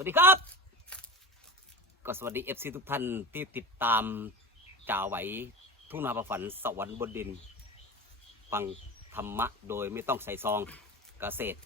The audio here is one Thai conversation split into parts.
วัสดีครับ ก็สวัสดีเอฟซีทุกท่านที่ติดตามจ่าไหวทุ่งนาประฝันสวรรค์บนดิน ฟังธรรมะโดยไม่ต้องใส่ซองเกษตร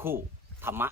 คู่ธรรมะ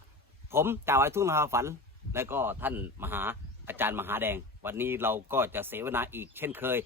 ผมจ่าไหวทุ่งนาประฝัน และก็ท่านมหาอาจารย์มหาแดง วันนี้เราก็จะเสวนาอีกเช่นเคย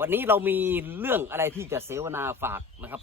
วันนี้เรามีเรื่องอะไรที่จะเสวนาฝากนะครับ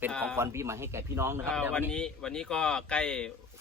เป็นของขวัญปีใหม่ให้แก่พี่น้องนะครับอ่าแต่วันนี้วันนี้ก็ใกล้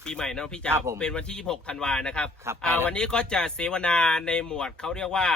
ปีใหม่นะพี่คจ๋ารับผมเป็นวันที่ 26ธันวานะครับครับอ่าไปแล้ว วันนี้ก็จะเสวนาในหมวดเขาเรียกว่า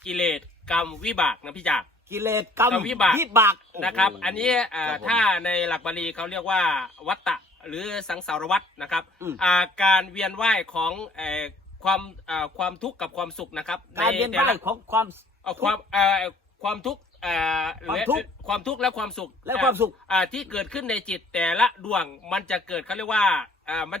กิเลสกรรมวิบากนะพี่จ๋า กิเลสกรรมกรรมวิบากวิบากนะครับ โโหอันนี้อ่าครับผม ถ้าในหลักบาลีเขาเรียกว่าวัตตะหรือสังสารวัตรนะครับอืม อ่าการเวียนว่ายของเอ่อความอ่าความทุกข์กับความสุขนะครับการเวียนว่ายแต่ละ ของความ เอ่อความเอ่อความทุกข์เอ่อความทุกข์และความทุกข์และความสุขและความสุข อ่าที่เกิดขึ้นในจิตแต่ละดวงมันจะเกิดเขาเรียกว่า อ่ามัน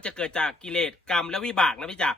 จะเกิดจากกิเลสกรรมและวิบากนะพี่จ๋า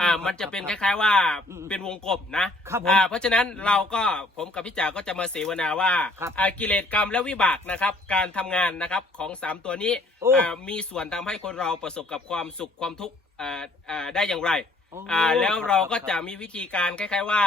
อ่ามันจะเป็นคล้ายๆว่าอืมเป็นวงกลมนะครับผมอ่าเพราะฉะนั้นเราก็ผมกับพี่จ๋าก็จะมาเสวนาว่าครับอ่ากิเลสกรรมและวิบากนะครับ การทำงานนะครับของสามตัวนี้โอ้ อ่ามีส่วนทำให้คนเราประสบกับความสุขความทุกข์อ่าอ่าได้อย่างไร โอ้อ่าแล้วเราก็คจะบมีวิธีการคล้าย ๆว่า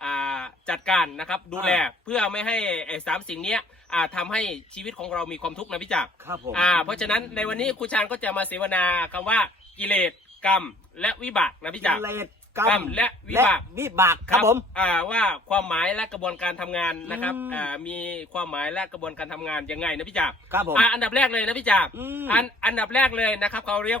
อ่าจัดการนะครับดูแลอ่าเพื่อไม่ให้ไอ้สามสิ่งเนี้ย อ่าทำให้ชีวิตของเรามีความทุกข์นะพี่จักรครับผมอ่าเพราะฉะนั้นในวันนี้ครูชานก็จะมาเสวนาคำว่ากิเลสกรรม และวิบากนะพี่จักรกิเลสกรกรรรมมและวิบากวิบากครับผมอ่าว่าความหมายและกระบวนการทำงานนะครับอืมอ่ามีความหมายและกระบวนการทำงานยังไงนะพี่จักรครับผมอ่าอันดับแรกเลยนะพี่จักรอืมอันอันดับแรกเลยนะครับเขาเรียก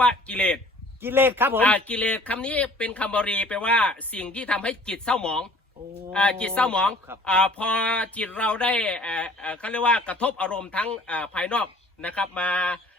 ว่ากิเลสกิเลสครับผมอ่ากิเลสคำนี้เป็นคำบาลีแปลว่าสิ่งที่ทำให้จิตเศร้าหมองโอ้อ่าจิตเศร้าหมองครับอ่าพอจิตเราได้เอ่อเอ่อเขาเรียกว่ากระทบอารมณ์ทั้งอ่าภายนอกนะครับมา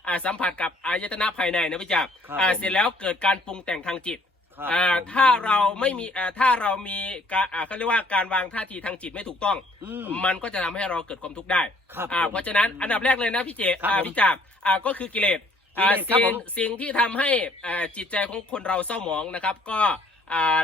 อ่าสัมผัสกับอายตนะภายในนะพี่จักรครับอ่าผม เสร็จแล้วเกิดการปรุงแต่งทางจิตครับอ่าผมถ้าเราไม่มีอ่าถ้าเรามีการอ่าเขาเรียกว่าการวางท่าทีทางจิตไม่ถูกต้อง อืมมันก็จะทำให้เราเกิดความทุกข์ได้ครับอ่าผม เพราะฉะนั้นอันดับแรกเลยนะพี่เจครับอ่าผมพี่จักรอ่าก็คือกิเลสอ่ากิเลสครับสิ่ผงมสิ่งที่ทำให้อ่าจิตใจของคนเราเศร้าหมองนะครับ ก็อ่า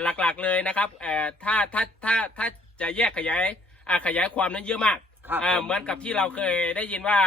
หลักๆเลยนะครับเอ่อถ้าถ้าถ้าถ้าจะแยกขยายอ่าขยายความนั้นเยอะมากครับอ่าผมเหมือนกับที่เราเคยได้ยินว่า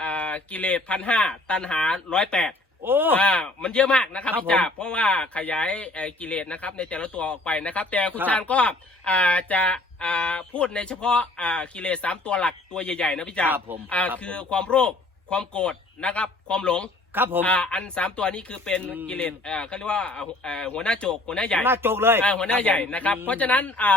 อ่ากิเลสพันห้าตันหาร้อยแปดโอ้อ่ามันเยอะมากนะครับครับพี่จ่าผมเพราะว่าขยายเอ่อกิเลสนะครับในแต่ละตัวออกไปนะครับ แต่คุณครับจานก็อ่าจะอ่าพูดในเฉพาะอ่ากิเลสสามตัวหลักตัวใหญ่ๆนะพี่จ่าครับผมอ่าครับคือผมความโรคความโกรธนะครับ ความหลง ครับผมอ่าอันสามตัวนี้คือเป็นอืมกิเลสเอ่อเขาเรียกว่าอ่าเอ่อหัวหน้าโจกหัวหน้าใหญ่หน้าโจกเลยอ่าหัวหน้าใหญ่นะครับผมเพราะฉะนั้นอ่า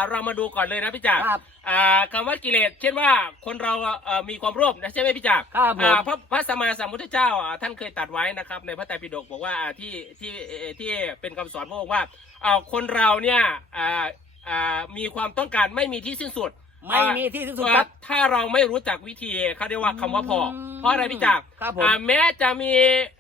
เรามาดูก่อนเลยนะพี่จ่าครับอ่าคำว่ากิเลสเช่นว่าคนเราเอ่อมีความโลภนะใช่ไหมพี่จ่าครับผมอ่าพระพระสัมมาสัมพุทธเจ้าอ่าท่านเคยตรัดไว้นะครับในพระไตรปิฎกบอกว่าอ่าที่ที่เอ่อที่เป็นคำสอนพระองค์ว่าอ่าคนเราเนี่ยอ่าอ่ามีความต้องการไม่มีที่สิ้นสุด ไม่มีที่สิ้นสุดครับอ่าถ้าเราไม่รู้จักวิธีเขาเรียกว่าคำว่าพออมเพราะอะไรพี่จ่าครับผม อ่าแม้จะมี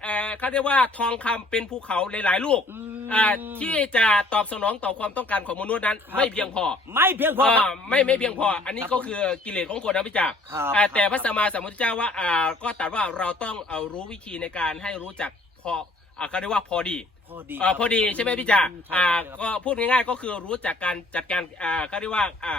เอ่อเขาเรียกว่าทองคำเป็นภูเขาหลายๆลูกอืม อ่าที่จะตอบสนองต่อความต้องการของมนุษย์นั้น ครับ ไม่เพียงพอไม่เพียงพอครับอ่าไม่ไม่เพียงพอ อันนี้รับก็ผมคือกิเลสของคนนะพี่จ่าครับอ่าแต่ครับพระสัมมาสัมพุทธเจ้าว่าอ่าก็ตรัสว่าเราต้องเอารู้วิธีในการให้รู้จักพออ่าเขาเรียกว่าพอดี พอดีอ่าพอดีใช่ไหมพี่จ่าใช่อ่าครับ ก็พูดง่ายๆก็คือรู้จักการจัดการอ่าเขาเรียกว่าอ่า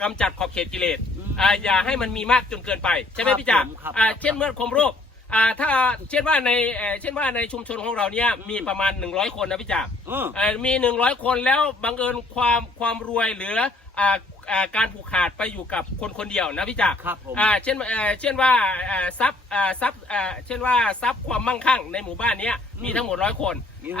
กำจัดขอบเขตกิเลสอืมอ่าอย่าให้มันมีมากจนเกินไป ใช่ไหมครับพี่จ่าผมครับอ่าครับ เช่นเมื่อความโรคอ่าถ้าเช่นว่าในเอ่อเช่นว่าในชุมชนของเราเนี่ยมีประมาณ 100 คนนะพี่จ่าอืมเอ่อมีหนึ่งร้อยคนแล้วบังเอิญความความรวยเหลืออ่าอ่าการผูกขาดไปอยู่กับคนคนเดียวนะพี่จ๋าครับผมอ่าเช่นเอ่อเช่นว่าอ่าทรัพย์อ่าทรัพย์อ่าเช่นว่าทรัพย์ความมั่งคั่งในหมู่บ้านเนี้ยอืมมีทั้งหมดร้อยคนมีทั้งหมด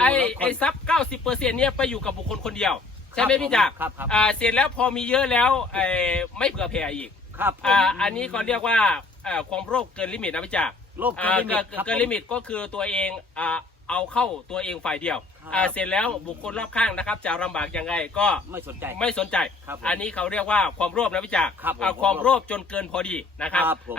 ไอ้100คน ไอ้ทรัพย์เก้าสิบเปอร์เซ็นต์เนี้ยไปอยู่กับบุคคลคนเดียว ใช่ไหมครับพี่จ๋าผมครับครับอ่าเสร็จแล้วพอมีเยอะแล้วเอ่อไม่เผื่อแผ่อีกครับผมอ่าอันนี้ก็เรียกว่าเอ่อความโรคเกินลิมิตนะพี่จ๋าโลกเกินลิมิตอ่าครับเกินลิมิตก็คือตัวเองอ่าเอาเข้าตัวเองฝ่ายเดียวครับ อ่าเสร็จแล้วบุคคลรอบข้างนะครับ จะลำบากยังไงก็ไม่สนใจ ไม่สนใจ ครับผมอันนี้เขาเรียกว่าความโลภนะพี่จ๋าครับผมอ่าความโลภจนเกินพอดีนะครับครับผม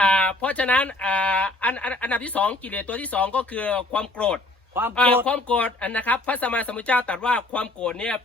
อ่าเพราะฉะนั้นอ่าอันอันอันดับที่สองกิเลสตัวที่สองก็คือความโกรธ ความโกอ่ารธความโกรธอันนะครับ พระสัมมาสัมพุทธเจ้าตรัสว่าความโกรธเนี่ย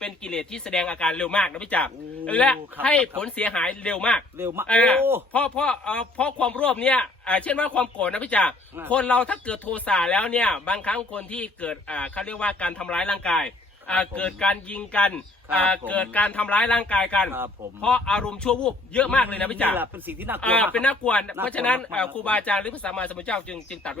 เป็นกิเลสที่แสดงอาการเร็วมากนะพี่จ๋าโอ้และครับให้ครับ ผลเสียหายเร็วมาก เร็วมาก เอโอ้ อเพราะเพราะเอ่อเพราะความโลภเนี่ยอ่าเช่นว่าความโกรธนะพี่จ๋าอ่าคนเราถ้าเกิดโทสะแล้วเนี่ยบางครั้งคนที่เกิดอ่าเขาเรียกว่าการทำร้ายร่างกายอ่าครับผมเกิดการยิงกันครับอ่าผมเกิดการทำร้ายร่างกายกัน ครับผม เพราะอารมณ์ชั่ววูบเยอะมากเลยนะพี่จ๋าแหละเป็นสิ่งที่น่ากลัวอ่ามากเป็นน่ากลัวน่ากลัวเพราะฉะนั้นมากๆอ่าครูบาอาจารย์หรือพระสัมมาสัมพุทธเจ้าจึงจึงตรัสไ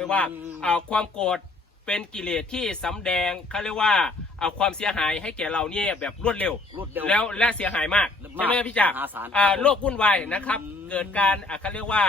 ว้ว่าอืม อ่าความโกรธ เป็นกิเลสที่สำแดงเขาเรียกว่าเอาความเสียหายให้แก่เราเนี่ยแบบรวดเร็ว รวดเร็วแล้วและเสียหายมากใช่ไหมพี่จ๋ามหาศาลอ่าครับผมโลกวุ่นวายนะครับอืมเกิดการอ่าเขาเรียกว่า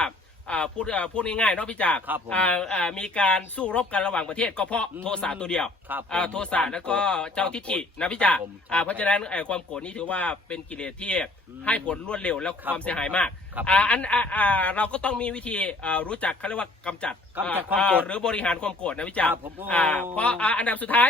อ่าพูดอ่าพูดง่ายๆเนาะพี่จ๋าครับผมอ่าอ่ามีการสู้รบกันระหว่างประเทศก็เพราะอืมโทสะตัวเดียวครับผมอ่าโทสะแล้วก็เจ้าทิฏฐินะพี่จ๋าครับผมอ่าเพราะฉะนั้นไอ้ความโกรธนี่ถือว่าเป็นกิเลสที่อืมให้ผลรวดเร็วแล้วคครับวามเสียหายมากครับอ่าอันอ่าอ่าเราก็ต้องมีวิธีอ่ารู้จักเขาเรียกว่ากำจัดกำจัดความโกรธอ่หรือบริหารความโกรธนะพี่จ๋าครับผมโอ้ อ่าเพราะอ่าอันดับสุดท้าย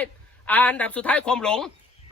อ่าอันดับสุดท้ายความหลง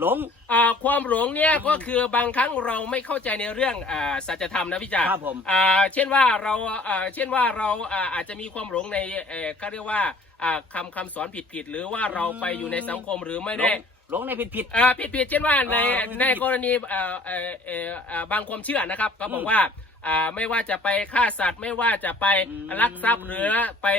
หลง อ่าความหลงเนี่ยอืมก็คือบางครั้งเราไม่เข้าใจในเรื่องอ่าสัจธรรมนะพี่จ๋าครับผมอ่าเช่นว่าเราอ่าเช่นว่าเราอ่าอาจจะมีความหลงในเอ่อก็เรียกว่าอ่าคำคำสอนผิดผิดๆหรือว่าเราไปอยู่ในสังคมหรือไม่หลได้ งหลงในผิดผิด อ่าผิดผิดๆเช่นว่าในอ๋อในผิดกรณีอ่าเอ่อเอ่ออ่าบางความเชื่อนะครับเขาบออืกมว่า อ่าไม่ว่าจะไปฆ่าสัตว์ไม่ว่าจะไปอืมลักทรัพย์หรือไป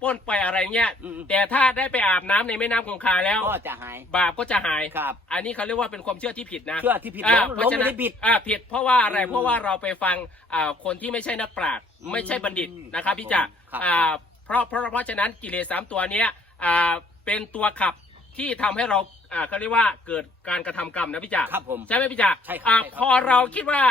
ปล้นไปอะไรเงี้ย อืม แต่ถ้าได้ไปอาบน้ำในแม่น้ำคงคาแล้ว ก็จะหาย บาปก็จะหาย ครับอันนี้เขาเรียกว่าเป็นความเชื่อที่ผิดนะเชื่อที่ผิดหลอ่างหเพลราะงฉะในนั้นผิด อ่าผิดเพราะว่าอะไรอืมเพราะว่าเราไปฟังอ่าคนที่ไม่ใช่นักปราชญ์อืมไม่ใช่บัณฑิตนะคครัรับบพี่จ่าครับอ่าเพราะเพราะเพราะฉะนั้นกิเลสสามตัวเนี้ยอ่าเป็นตัวขับที่ทำให้เรา อ่าเขาเรียกว่าเกิดการกระทำกรรมนะพี่จ่าครับผมใช่ไหมพี่จ่าใช่ครับอ่าใช่ครับพอเราคิดว่า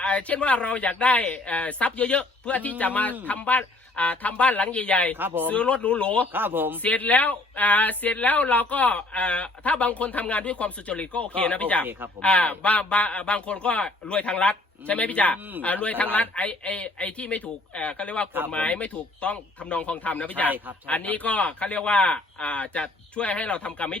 อ่าเช่นว่าเราอยากได้เอ่อทรัพย์เยอะๆ เพื่อที่จะมาอืมทำบ้านอ่าทำบ้านหลังใหญ่ครับผม ซื้อรถหรูๆ ครับผม เสร็จแล้วอ่าเสร็จแล้วเราก็อ่าถ้าบางคนทำงานด้วยความสุจริตก็โอเคนะพี่จ๋าโอเคครับผมอ่าใช่ บางบางอ่าบางคนก็รวยทางรัฐ ใช่ไหมพี่จ๋าอืมอ่ารวยทางรัฐไอไอไอที่ไม่ถูกเอ่อเขาเรียกว่ากฎหมายครับผม ไม่ถูกต้องทำนองคลองธรรมนะพี่จ๋าใช่ครับใช่ครับอันนี้ก็เขาเรียกว่าอ่าจะช่วยให้เราทำกรรมไม่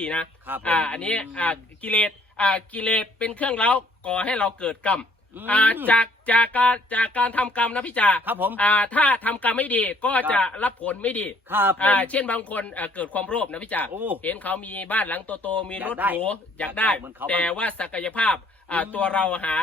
ดีนะครับผมอ่าอันนี้อ่ากิเลสอ่ากิเลสเป็นเครื่องเล้าก่อให้เราเกิดกรรมอืมอ่าจากจากการจากการทำกรรมนะพี่จ๋าครับผมอ่าถ้าทำกรรมไม่ดีก็จะรับผลไม่ดีครับผม อ่าเช่นบางคนเอ่อเกิดความโลภนะพี่จ๋าโอ้ เห็นเขามีบ้านหลังโตๆมีรถอยากได้หรูอยากได้อยากได้ เหมือนเขาแต่ว่าศักยภาพอ่าอืมตัวเราหา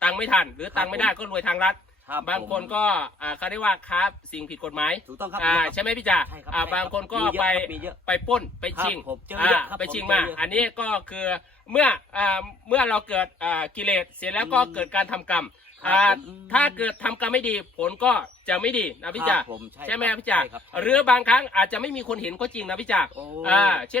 ตังค์ไม่ทัน หรือตังค์ไม่ได้ก็รวยทางรัฐครับบางคนก็อ่าเขาเรียกว่าค้าสิ่งผิดกฎหมายถูกต้องครับอ่าถูกต้องใช่ไหมพี่จ๋าใช่ครับอ่าใช่บางคนก็มีเยอะไปครับมีเยอะไปปล้นไปชิงครับผมเจอเยอะอ่าครับไปชิงผมมาเจอเยอะอันนี้ก็คือเมื่ออ่าเมื่อเราเกิดอ่ากิเลสเสร็จแล้วก็อืมเกิดการทำกรรมครับอ่าผม ถ้าเกิดทำกรรมไม่ดีผลก็จะไม่ดีนะพี่จ๋าครับผมใช่ใช่ไหมครับพี่จ๋าใช่ครับ หรือบางครั้งอาจจะไม่มีคนเห็นก็จริงนะพี่จ๋าโอ้ อ่า เช่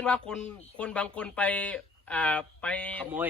นว่าคนคนบางคนไปอ่าไปขโมย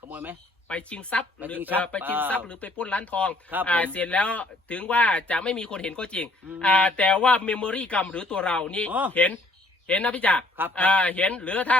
ขโมยไหม ไปชิงทรัพย์หไปรือชิงทรัพย์เอ่อไปชิงทรัพย์อ่าหรือไปปล้นร้านทองครับอ่าผมเสร็จแล้วถึงว่าจะไม่มีคนเห็นก็จริงอืมอ่าแต่ว่าเมมโมรี่กรรมหรือตัวเรานี่อ๋อเห็นเห็นนะพี่จ๋าครับครับอ่าเห็นหรือถ้า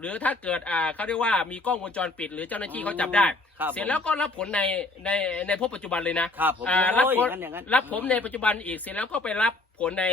หรือถ้าเกิดอ่าเขาเรียกว่ามีกล้องวงจรปิด หรือเจ้าหน้าที่เขาจับได้ ครับเสร็จแล้วก็รับผลในในในพบปัจจุบันเลยนะ ครับผมอ่ารับโอ้ยผลอย่างนั้นอย่างนั้นรับผมในปัจจุบันอีกเสร็จแล้วก็ไปรับ ผลใน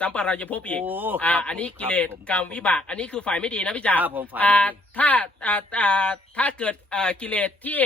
สัมปรายภพอีกโอ้อ่าครับอันนี้ผมกิเลสครับผมกรรมวิบาก อันนี้คือฝ่ายไม่ดีนะพี่จ๋าครับผมฝ่ายอ่าไม่ดีถ้าอ่าอ่าถ้าเกิดอ่ากิเลสที่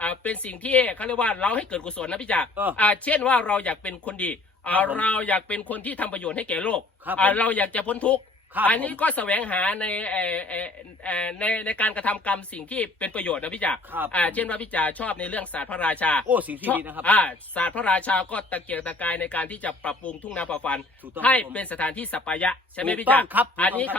อ่าเป็นสิ่งที่เขาเรียกว่าเราให้เกิดกุศลนะพี่จ๋าเอออ่าเช่นว่าเราอยากเป็นคนดีอ่าครับผมเราอยากเป็นคนที่ทำประโยชน์ให้แก่โลกครับอ่าผมเราอยากจะพ้นทุกข์ ครับอันนี้ผม ก็แสวงหาในเอ่อเอ่อเอ่อในในการกระทำกรรมสิ่งที่เป็นประโยชน์นะพี่จ๋าครับ อ่าผมเช่นว่าพี่จ๋าชอบในเรื่องศาสตร์พระราชาโอ้สิ่งที่ดีนะครับ อ่าศาสตร์พระราชาก็ตะเกียกตะกายในการที่จะปรับปรุงทุ่งนาป่าฟัน ถูกต้องให้ครับผมเป็นสถานที่สัปปายะใช่ไหมถูกพี่จ๋าต้องครับถูกต้องอันนี้ครับเข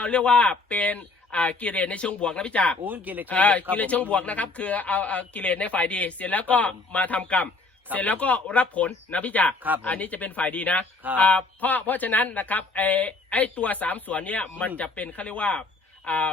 าเรียกว่าเป็นอ่ากิเลสในเชิงบวกนะพี่จ๋า โอ้กิเลสอ่าครับกิเลสเชิงบวกนะครับคือเอาเอากิเลสในฝ่ายดี เสร็จแล้วก็ครับผมมาทำกรรม ครับเสร็จแล้วก็รับผลนะพี่จ๋าครับผมอันนี้จะเป็นฝ่ายดีนะครับ อ่าเพราะเพราะฉะนั้นนะครับไอ ไอตัวสามส่วนเนี้ยมันอืมจะเป็นเขาเรียกว่าอ่า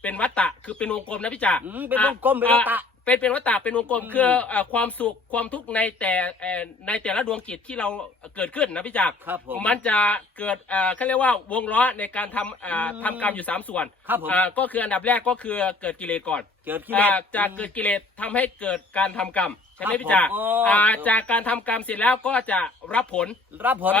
เป็นวัตตะคือเป็นวงกลมนะพี่จ๋าอืมเป็นวงกลมเป็นวัตตะอ่าเป็นเป็นวัตตะเป็นวงกลมอืมคือเอ่อความสุขความทุกข์ในแต่เอ่อในแต่ละดวงจิตที่เราเกิดขึ้นนะพี่จ๋าครับผมมันจะเกิดเอ่อเขาเรียกว่าวงล้อในการทำอ่าอืมทำกรรมอยู่สามส่วนครับผมอ่าก็คืออันดับแรกก็คือเกิดกิเลสก่อนเกิดกิเลสอ่าจากเกิดกิเลสทำให้เกิดการทำกรรม ใช่ไหมครับพี่จ๋าผมโอ้อ่าจากการทำกรรมเสร็จแล้วก็จะรับผลรับผลอ่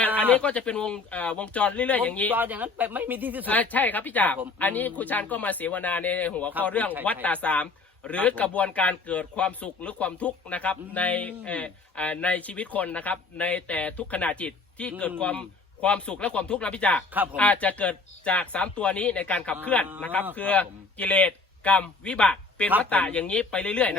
าอันนี้ก็จะเป็นวงเอ่อวงจรเรื่อยๆอย่างนี้วจรอย่างนั้นไปไม่มีที่สิ้นสุดอ่าใช่ครับพี่จ๋าครับผมอันนี้อืมครูชานก็มาเสวนาในหัวครัข้อบผมเรื่องใช่วัฏฏะสามหรือครับผมกระบวนการเกิดความสุขหรือความทุกข์นะครับอืมในเอ่ออ่าในชีวิตคนนะครับในแต่ทุกขณะจิตที่เกิดอืมความความสุขและความทุกข์นะพี่จ๋าครับผมอาจจะเกิดจากสามตัวนี้ในการขับเคลื่อนนะครับ อ่าคือครับผมกิเลส กรรมวิบากเป็นครับวัฏฏะผมอย่างนี้ไปเรื่อยๆน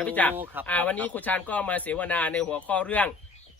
ะพี่จ๋าโอ้ครับอ่าครับวันนี้ครับครูชานก็มาเสวนาในหัวข้อเรื่อง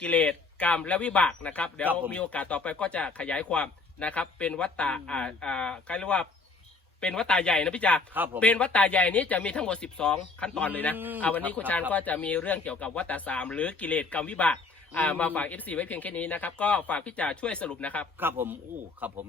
กิเลสกรรมและวิบากนะครับเดี๋ยวครับผมมีโอกาสต่อไปก็จะขยายความนะครับ เป็นวัฏฏะอืม อ่าอ่าเขาเรียกว่าเป็นวัฏฏะใหญ่นะพี่จ๋าครับผม เป็นวัฏฏะใหญ่นี้จะมีทั้งหมด 12 ขั้นตอนเลยนะอืมอ่าวันนี้ครับครูชานครับก็จะมีเรื่องเกี่ยวกับวัฏฏะสามหรือกิเลสกรรมวิบากอ่าอืม มาฝาก FC ไว้เพียงแค่นี้นะครับ ก็ฝากพี่จ๋าช่วยสรุปนะครับ ครับผมอู้ครับผม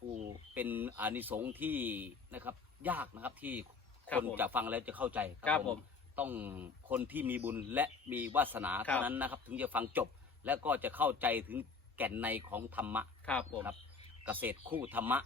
ผู้เป็นอานิสงส์ที่นะครับ ยากนะครับที่ครัคบนผม จะฟังแล้วจะเข้าใจครับผม ต้องคนที่มีบุญและมีวาสนาครับเท่านั้นนะครับ ถึงจะฟังจบและก็จะเข้าใจถึงแก่นในของธรรมะ ครับผม ครับเกษตรคู่ธรรมะ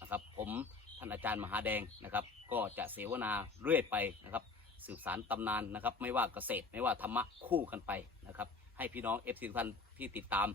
นะครับผมท่านอาจารย์มหาแดงนะครับ ก็จะเสวนาเรื่อยไปนะครับ สืบสารตำนานนะครับ ไม่ว่าเกษตรไม่ว่าธรรมะคู่กันไปนะครับ ให้พี่น้องเอฟซีทุกท่านที่ติดตาม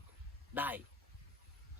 ได้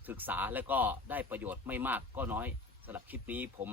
ศึกษาและก็ได้ประโยชน์ไม่มากก็น้อยสำหรับคลิปนี้ผม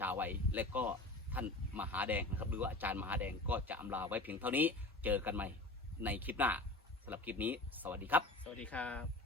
จาไว้และก็ท่านมหาแดงนะครับหรือว่าอาจารย์มหาแดงก็จะอำลาไว้เพียงเท่านี้ เจอกันใหม่ในคลิปหน้าสำหรับคลิปนี้ สวัสดีครับ สวัสดีครับ